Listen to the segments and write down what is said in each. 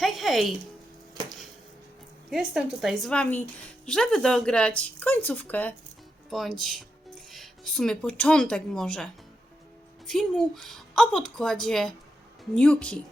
Hej, hej! Jestem tutaj z Wami, żeby dograć końcówkę, bądź w sumie początek może, filmu o podkładzie Nuki.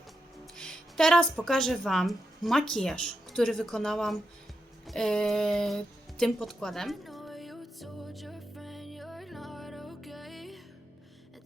Teraz pokażę Wam makijaż, który wykonałam e, tym podkładem. not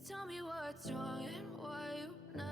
tell me what's wrong and why you never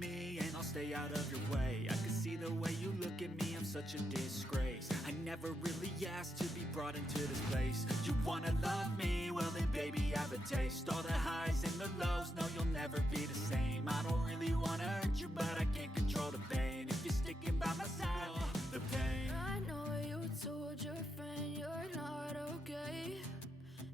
I'll stay out of your way. I can see the way you look at me, I'm such a disgrace. I never really asked to be brought into this place. You wanna love me? Well, then, baby, I have a taste. All the highs and the lows, no, you'll never be the same. I don't really wanna hurt you, but I can't control the pain. If you're sticking by my side, the pain. I know you told your friend you're not okay.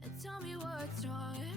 And tell me what's wrong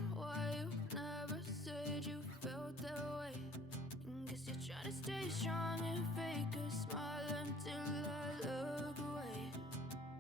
Trying to stay strong and fake a smile until I look away.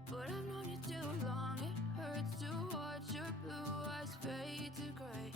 But I've known you too long, it hurts to watch your blue eyes fade to gray.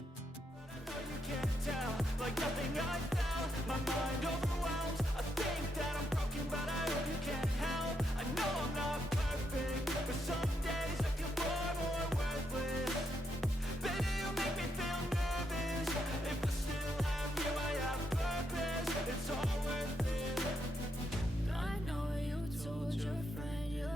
But I know you can't tell Like nothing I felt My mind overwhelms I think that I'm broken But I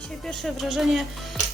Dzisiaj pierwsze wrażenie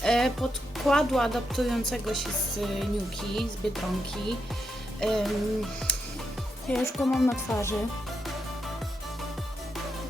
e, podkładu adaptującego się z e, Niuki, z Biedronki. Ja już go mam na twarzy.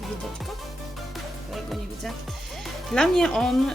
Widać go? Ja go nie widzę. Dla mnie on y,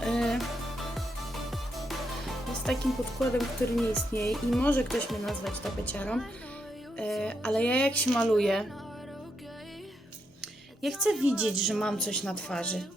jest takim podkładem, który nie istnieje i może ktoś mnie nazwać tapeciarą, ale ja jak się maluję, ja chcę widzieć, że mam coś na twarzy.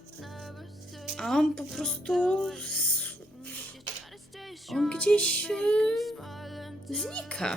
A on po prostu. On gdzieś e, znika.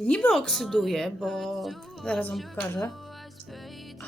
Niby oksyduje, bo zaraz wam pokażę.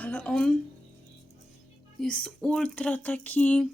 Ale on jest ultra taki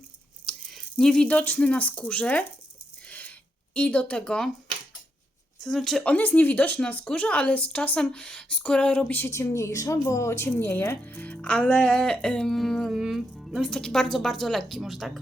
niewidoczny na skórze. I do tego. To znaczy, on jest niewidoczny na skórze, ale z czasem skóra robi się ciemniejsza, bo ciemnieje, ale ym, no jest taki bardzo, bardzo lekki, może tak.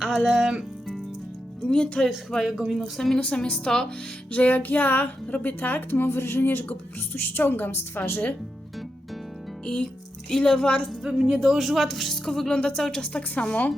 Ale nie to jest chyba jego minusem. Minusem jest to, że jak ja robię tak, to mam wrażenie, że go po prostu ściągam z twarzy. I ile warstw bym nie dołożyła, to wszystko wygląda cały czas tak samo.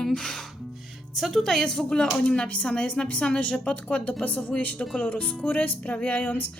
Ym, co tutaj jest w ogóle o nim napisane? Jest napisane, że podkład dopasowuje się do koloru skóry, sprawiając,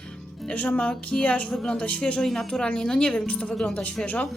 że makijaż wygląda świeżo i naturalnie. No nie wiem, czy to wygląda świeżo.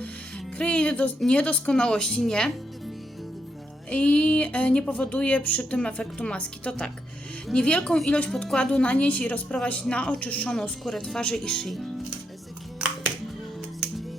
Kryje niedos- niedoskonałości, nie. I e, nie powoduje przy tym efektu maski. To tak. Niewielką ilość podkładu nanieść i rozprowadź na oczyszczoną skórę twarzy i szyi.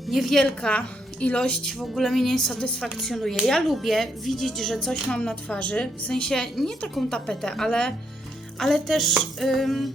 Niewielka ilość w ogóle mnie nie satysfakcjonuje. Ja lubię widzieć, że coś mam na twarzy, w sensie nie taką tapetę, ale, ale też ym,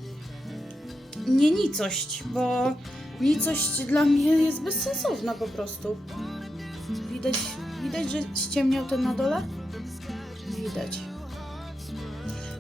nie nicość, bo nicość dla mnie jest bezsensowna po prostu. Widać, widać, że ściemniał ten na dole? Widać.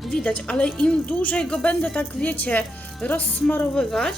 Widać, ale im dłużej go będę tak, wiecie, rozsmarowywać,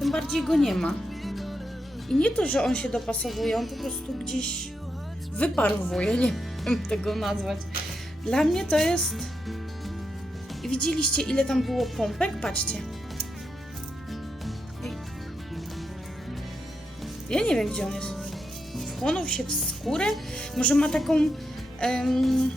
tym bardziej go nie ma. I nie to, że on się dopasowuje, on po prostu gdzieś wyparowuje, nie wiem tego nazwać. Dla mnie to jest. I widzieliście, ile tam było pompek? Patrzcie. Ja nie wiem, gdzie on jest. wchłonął się w skórę? Może ma taką, em,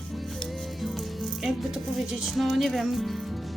jakby to powiedzieć, no nie wiem,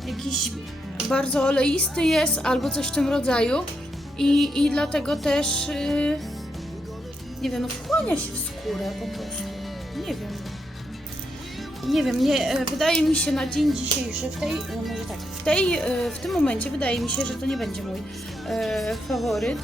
jakiś bardzo oleisty jest albo coś w tym rodzaju i, i dlatego też, yy, nie wiem, no wchłania się w skórę po prostu. Nie wiem. Nie wiem, nie, e, wydaje mi się na dzień dzisiejszy, w tej, no może tak, w tej, e, w tym momencie wydaje mi się, że to nie będzie mój e, faworyt.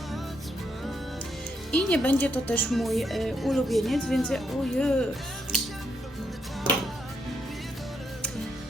I nie będzie to też mój ulubieniec, więc ja, ojej.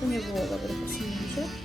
To nie było dobre posunięcie.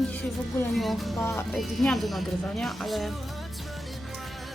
Dzisiaj w ogóle nie mam chyba dnia do nagrywania, ale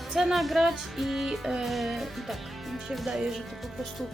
chcę nagrać i, e, i tak, mi się wydaje, że to po prostu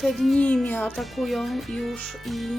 te dni mnie atakują już i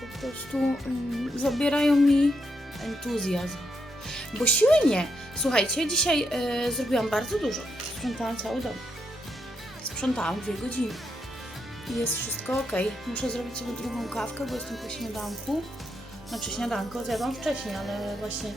po prostu mm, zabierają mi entuzjazm. Bo siły nie. Słuchajcie, dzisiaj e, zrobiłam bardzo dużo. Sprzątałam cały dom. Sprzątałam dwie godziny. I jest wszystko ok. Muszę zrobić sobie drugą kawkę, bo jestem po śniadanku. Znaczy śniadanko zjadłam wcześniej, ale właśnie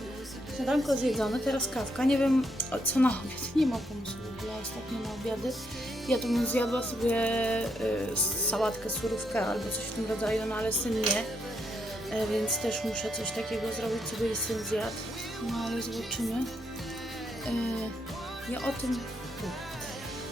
śniadanko zjedzone, teraz kawka. Nie wiem co na obiad. Nie mam pomysłu ogóle ostatnio na obiady. Ja to bym zjadła sobie y, sałatkę, surówkę albo coś w tym rodzaju, no ale syn nie. E, więc też muszę coś takiego zrobić sobie i syn zjadł. No ale zobaczymy. E, ja o tym...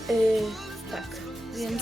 E, tak, więc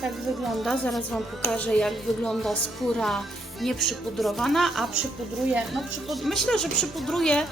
tak wygląda. Zaraz Wam pokażę, jak wygląda skóra nieprzypudrowana, a przypudruję, no przypud myślę, że przypudruję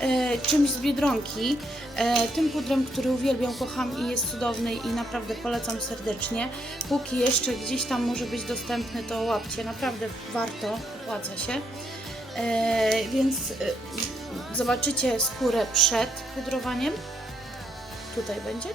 e, czymś z Biedronki, e, tym pudrem, który uwielbiam, kocham i jest cudowny i naprawdę polecam serdecznie. Póki jeszcze gdzieś tam może być dostępny, to łapcie, naprawdę warto, opłaca się. E, więc e, zobaczycie skórę przed pudrowaniem, tutaj będzie,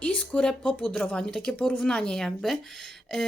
i skórę po pudrowaniu, takie porównanie jakby. E,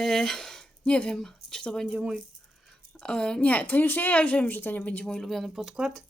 nie wiem, czy to będzie mój nie, to już ja już wiem, że to nie będzie mój ulubiony podkład.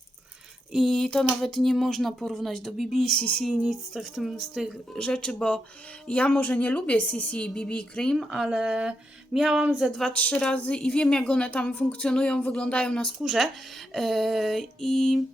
I to nawet nie można porównać do BB, CC, nic w tym, z tych rzeczy, bo ja może nie lubię CC i BB Cream, ale miałam ze 2-3 razy i wiem jak one tam funkcjonują, wyglądają na skórze. E, I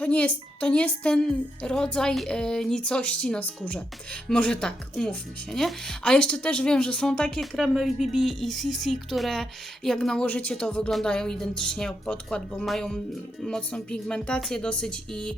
to nie jest, to nie jest ten rodzaj e, nicości na skórze. Może tak, umówmy się, nie? A jeszcze też wiem, że są takie kremy BB i CC, które jak nałożycie, to wyglądają identycznie jak podkład, bo mają mocną pigmentację dosyć i,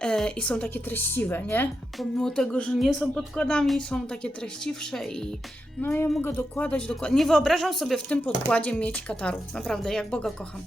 e, i są takie treściwe, nie? Pomimo tego, że nie są podkładami, są takie treściwsze i no ja mogę dokładać, dokładać. Nie wyobrażam sobie w tym podkładzie mieć kataru. Naprawdę, jak Boga kocham.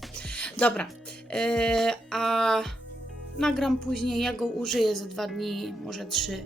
Dobra, e, a nagram później, ja go użyję za dwa dni, może trzy.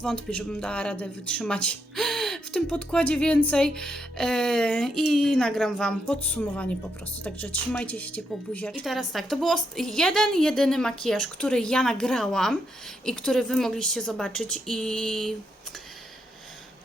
Wątpię, żebym dała radę wytrzymać w tym podkładzie więcej e, i nagram Wam podsumowanie po prostu, także trzymajcie się ciepło buziak. I teraz tak, to był jeden, jedyny makijaż, który ja nagrałam i który Wy mogliście zobaczyć i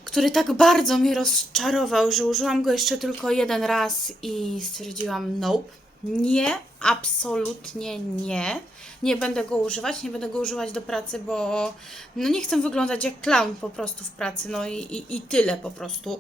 który tak bardzo mnie rozczarował, że użyłam go jeszcze tylko jeden raz i stwierdziłam nope. Nie, absolutnie nie. Nie będę go używać, nie będę go używać do pracy, bo no nie chcę wyglądać jak clown po prostu w pracy, no i, i, i tyle po prostu.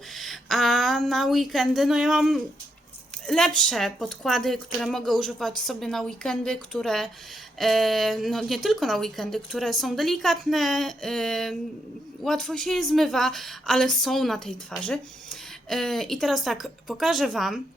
A na weekendy, no ja mam lepsze podkłady, które mogę używać sobie na weekendy, które e, no nie tylko na weekendy, które są delikatne, e, łatwo się je zmywa, ale są na tej twarzy. E, I teraz tak, pokażę Wam,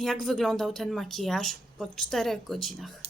jak wyglądał ten makijaż po 4 godzinach.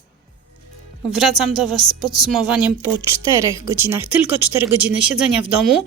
Wracam do Was z podsumowaniem po 4 godzinach, tylko 4 godziny siedzenia w domu.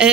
E,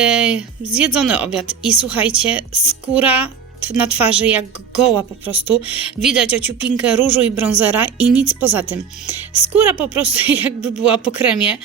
zjedzony obiad i słuchajcie, skóra na twarzy jak goła po prostu. Widać ociupinkę różu i bronzera i nic poza tym. Skóra po prostu jakby była po kremie.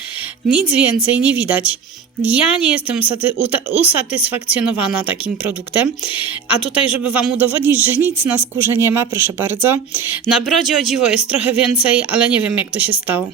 Nic więcej nie widać. Ja nie jestem usatysfakcjonowana takim produktem. A tutaj, żeby Wam udowodnić, że nic na skórze nie ma, proszę bardzo. Na brodzie o dziwo jest trochę więcej, ale nie wiem jak to się stało.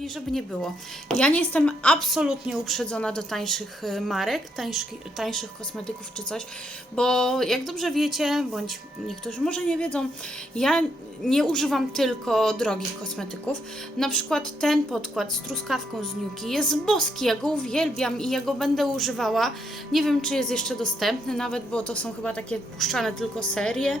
Żeby nie było, ja nie jestem absolutnie uprzedzona do tańszych y, marek, tańszych, tańszych kosmetyków czy coś, bo jak dobrze wiecie, bądź niektórzy może nie wiedzą, ja nie używam tylko drogich kosmetyków. Na przykład ten podkład z truskawką z Nuki jest boski, ja go uwielbiam i ja go będę używała. Nie wiem, czy jest jeszcze dostępny nawet, bo to są chyba takie puszczane tylko serie,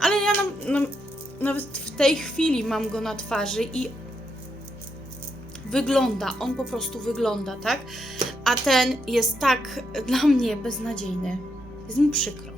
ale ja nam, nam, nawet w tej chwili mam go na twarzy i wygląda, on po prostu wygląda, tak? A ten jest tak dla mnie beznadziejny. Jest mi przykro.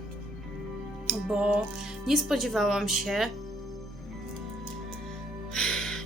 Bo nie spodziewałam się.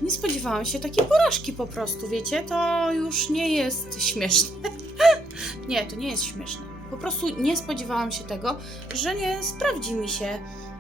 Nie spodziewałam się takiej porażki po prostu, wiecie? To już nie jest śmieszne. nie, to nie jest śmieszne. Po prostu nie spodziewałam się tego, że nie sprawdzi mi się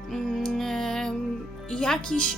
mm, jakiś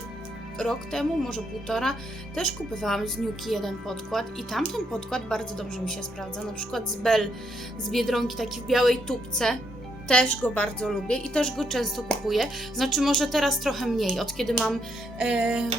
rok temu, może półtora, też kupowałam z Nuki jeden podkład i tamten podkład bardzo dobrze mi się sprawdza. Na przykład z Bell, z Biedronki, taki w białej tubce. Też go bardzo lubię i też go często kupuję. Znaczy, może teraz trochę mniej, od kiedy mam e,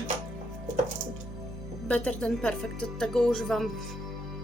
Better Than Perfect, od tego używam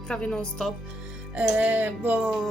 prawie non-stop, e, bo,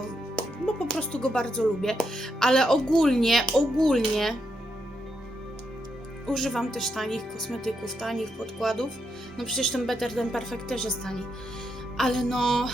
bo po prostu go bardzo lubię. Ale ogólnie, ogólnie używam też tanich kosmetyków, tanich podkładów. No przecież ten Better Than Perfect też jest tani. Ale no,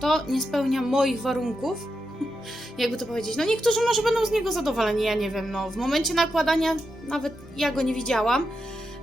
to nie spełnia moich warunków. Jakby to powiedzieć. No niektórzy może będą z niego zadowoleni, ja nie wiem. No w momencie nakładania nawet ja go nie widziałam.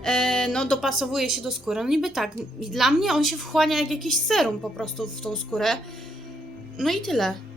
E, no dopasowuje się do skóry. No niby tak. Dla mnie on się wchłania jak jakiś serum po prostu w tą skórę. No i tyle.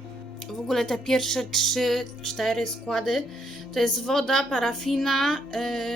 W ogóle te pierwsze trzy, cztery składy to jest woda, parafina,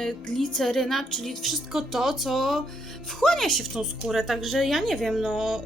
yy, gliceryna, czyli wszystko to, co wchłania się w tą skórę. Także ja nie wiem, no.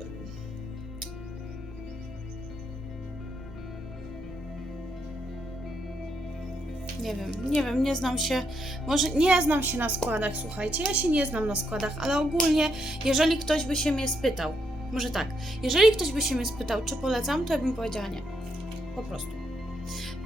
Nie wiem, nie wiem, nie znam się, może nie znam się na składach, słuchajcie, ja się nie znam na składach, ale ogólnie, jeżeli ktoś by się mnie spytał, może tak, jeżeli ktoś by się mnie spytał, czy polecam, to ja bym powiedziała nie. Po prostu.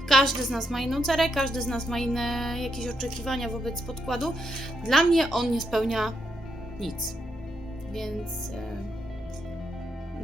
Każdy z nas ma inną cerę, każdy z nas ma inne jakieś oczekiwania wobec podkładu. Dla mnie on nie spełnia nic. Więc e,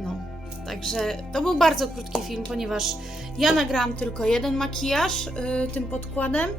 no. Także to był bardzo krótki film, ponieważ ja nagrałam tylko jeden makijaż y, tym podkładem.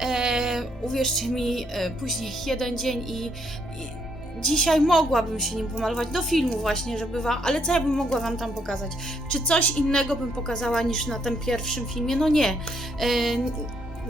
E, uwierzcie mi, e, później jeden dzień i, i dzisiaj mogłabym się nim pomalować do filmu właśnie, żeby wam, ale co ja bym mogła wam tam pokazać? Czy coś innego bym pokazała niż na tym pierwszym filmie? No nie.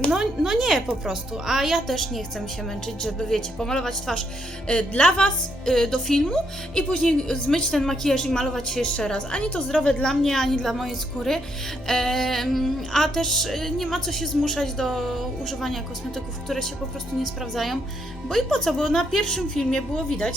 No, no nie po prostu, a ja też nie chcę się męczyć, żeby wiecie, pomalować twarz e, dla was e, do filmu i później zmyć ten makijaż i malować się jeszcze raz. Ani to zdrowe dla mnie, ani dla mojej skóry, Em, a też e, nie ma co się zmuszać do używania kosmetyków, które się po prostu nie sprawdzają, bo i po co, bo na pierwszym filmie było widać,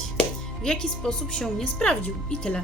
w jaki sposób się nie sprawdził i tyle.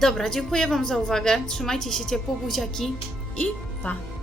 Dobra, dziękuję Wam za uwagę, trzymajcie się ciepło, buziaki i pa!